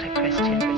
not a Christian?